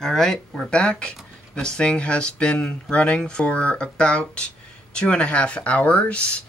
Alright, we're back. This thing has been running for about two and a half hours.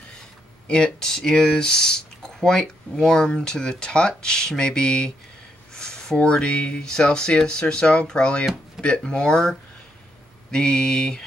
It is quite warm to the touch, maybe 40 Celsius or so, probably a bit more. The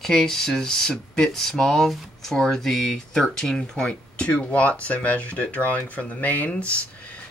case is a bit small for the 13.2 watts I measured it drawing from the mains.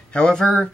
However,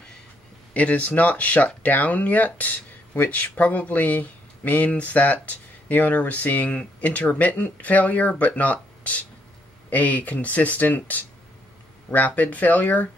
it is not shut down yet, which probably means that the owner was seeing intermittent failure, but not a consistent rapid failure.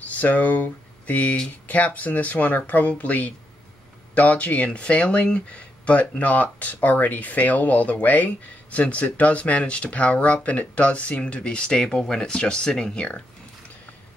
So the caps in this one are probably dodgy and failing, but not already failed all the way, since it does manage to power up and it does seem to be stable when it's just sitting here.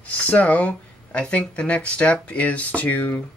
So, I think the next step is to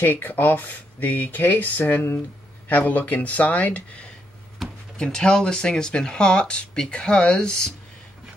take off the case and have a look inside. You can tell this thing has been hot because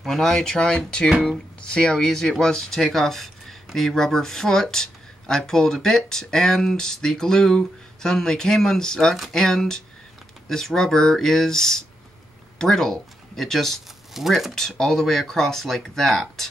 when I tried to see how easy it was to take off the rubber foot, I pulled a bit and the glue suddenly came unstuck and this rubber is brittle. It just ripped all the way across like that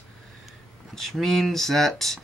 which means that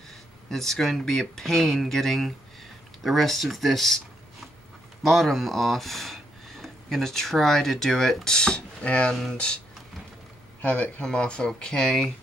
it's going to be a pain getting the rest of this bottom off. I'm going to try to do it and have it come off okay.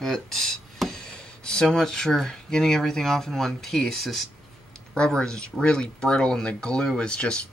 But so much for getting everything off in one piece. This rubber is really brittle and the glue is just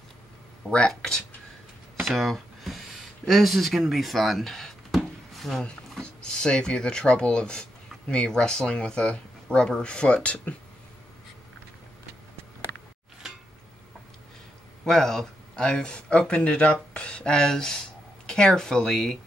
wrecked. So this is going to be fun. Well, save you the trouble of me wrestling with a rubber foot. Well, I've opened it up as carefully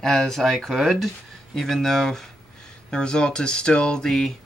as I could, even though the result is still the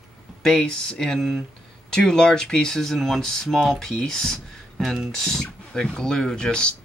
base in two large pieces and one small piece, and the glue just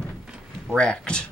wrecked.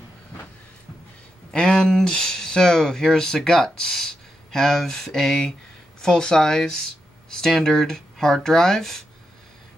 And so here's the guts. Have a full-size standard hard drive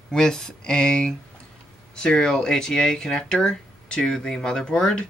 with a serial ATA connector to the motherboard.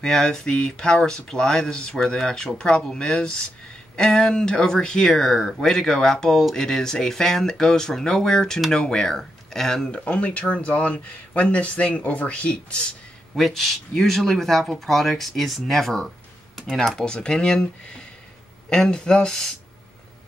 We have the power supply, this is where the actual problem is. And over here, way to go Apple, it is a fan that goes from nowhere to nowhere and only turns on when this thing overheats which usually with Apple products is never, in Apple's opinion. And thus,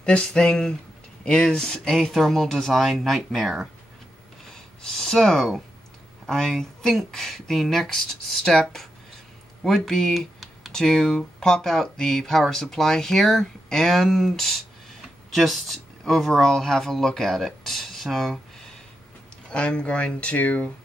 this thing is a thermal design nightmare. So, I think the next step would be to pop out the power supply here and just overall have a look at it. So, I'm going to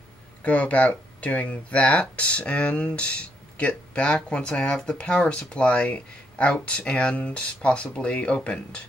go about doing that and get back once I have the power supply out and possibly opened.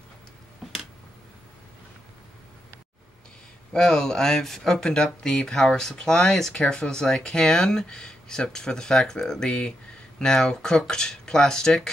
Well, I've opened up the power supply as careful as I can, except for the fact that the now cooked plastic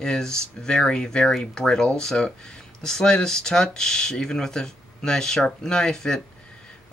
is very, very brittle, so the slightest touch, even with a nice sharp knife, it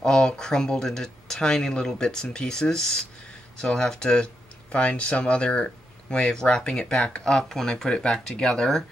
all crumbled into tiny little bits and pieces. So I'll have to find some other way of wrapping it back up when I put it back together.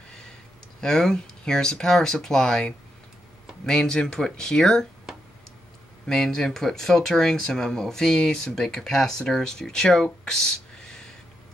So, here's the power supply. Mains input here. Mains input filtering, some MOV, some big capacitors, few chokes.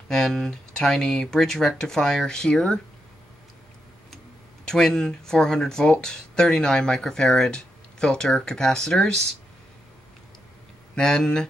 Then tiny bridge rectifier here. Twin 400 volt, 39 microfarad filter capacitors. Then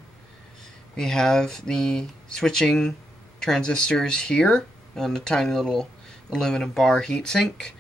we have the switching transistors here on the tiny little aluminum bar heatsink.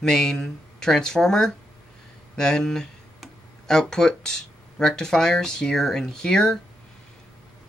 Main transformer. Then output rectifiers here and here.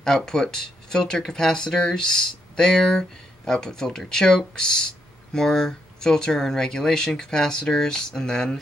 Output filter capacitors there. Output filter chokes. More filter and regulation capacitors. And then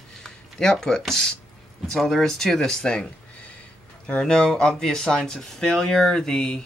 the outputs. That's all there is to this thing. There are no obvious signs of failure. The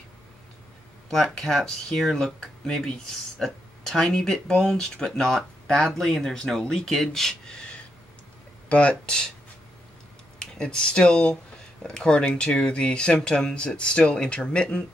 black caps here look maybe a tiny bit bulged, but not badly, and there's no leakage. But it's still, according to the symptoms, it's still intermittent,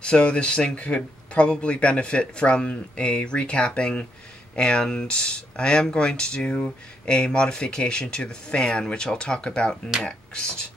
so this thing could probably benefit from a recapping, and I am going to do a modification to the fan, which I'll talk about next.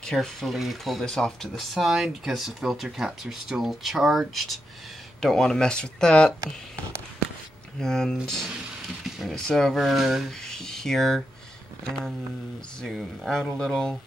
Carefully pull this off to the side because the filter caps are still charged. Don't want to mess with that. And bring this over here and zoom out a little.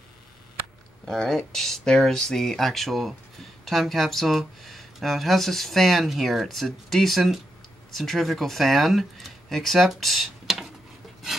Alright, there's the actual time capsule. Now it has this fan here. It's a decent centrifugal fan, except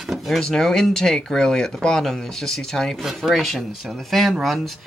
there's no intake really at the bottom. There's just these tiny perforations. So the fan runs.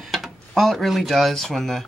All it really does when the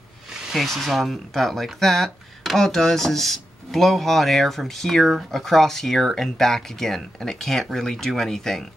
case is on about like that, all it does is blow hot air from here across here and back again. And it can't really do anything.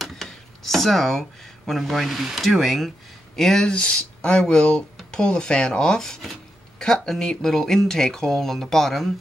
So, what I'm going to be doing is I will pull the fan off, cut a neat little intake hole on the bottom,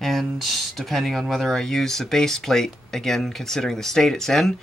and depending on whether I use the base plate, again considering the state it's in,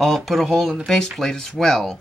I'll put a hole in the base plate as well.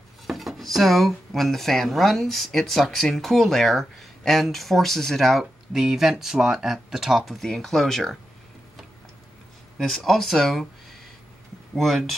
So, when the fan runs, it sucks in cool air and forces it out the vent slot at the top of the enclosure. This also would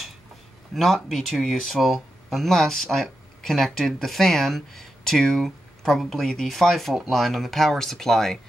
not be too useful unless I connected the fan to probably the 5 volt line on the power supply,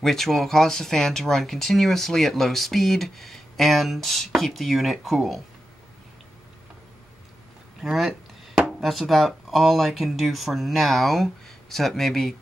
which will cause the fan to run continuously at low speed and keep the unit cool. Alright, that's about all I can do for now, except maybe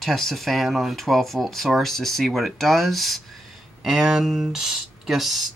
test the fan on a 12 volt source to see what it does, and guess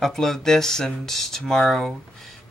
upload this and tomorrow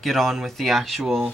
get on with the actual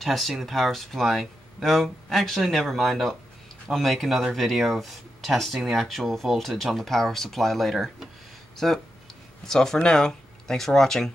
testing the power supply. No, actually never mind, I'll, I'll make another video of testing the actual voltage on the power supply later. So, that's all for now. Thanks for watching.